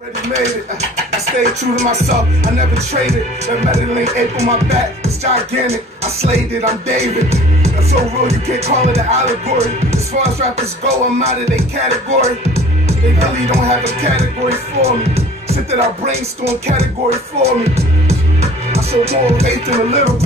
Already made it. I stayed true to myself. I never traded. That Medellin ape on my back It's gigantic. I slayed it. I'm David. That's so real. You can't call it an allegory. As far as rappers go, I'm out of their category. They really don't have a category for me. Shit that I brainstorm category for me. I show more faith than a little.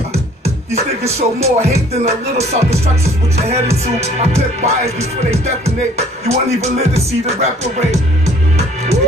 These niggas show more hate than a little self-destruction's what you're headed to. I clip wires before they detonate. You won't even live to see the reparate. They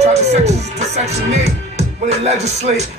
try to section to section 8 when they legislate.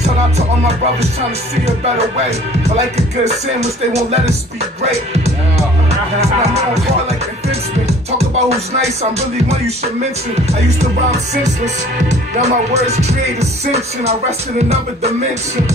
Shout out to all my brothers trying to see a better way. But like a good sandwich, they won't let us be great. I'm like convincement. Talk about who's nice, I'm really one you should mention. I used to rhyme senseless. Now my words create ascension. I rest in another dimension.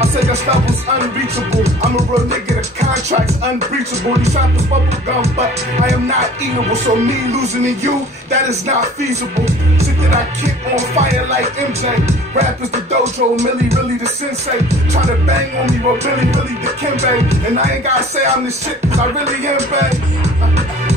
I said your was unreachable. I'm a real nigga, the contract's unbreachable. These rappers bubble gum, but I am not eatable. So me losing to you, it's not feasible. Shit that I kick on fire like MJ. Rap is the dojo, Milly really the sensei. Trying to bang on me, but Billy really the Kimbe. And I ain't gotta say I'm the shit, cause I really am bad.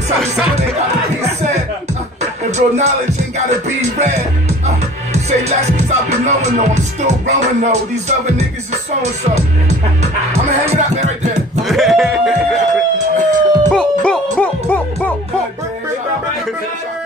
Something they gotta be said. Uh, and real knowledge ain't gotta be read. Uh, say less cause I've been knowing though, I'm still growing though. These other niggas is so and so. I'ma hang it out there right there. boop, boop, boop, boop, boop, boop.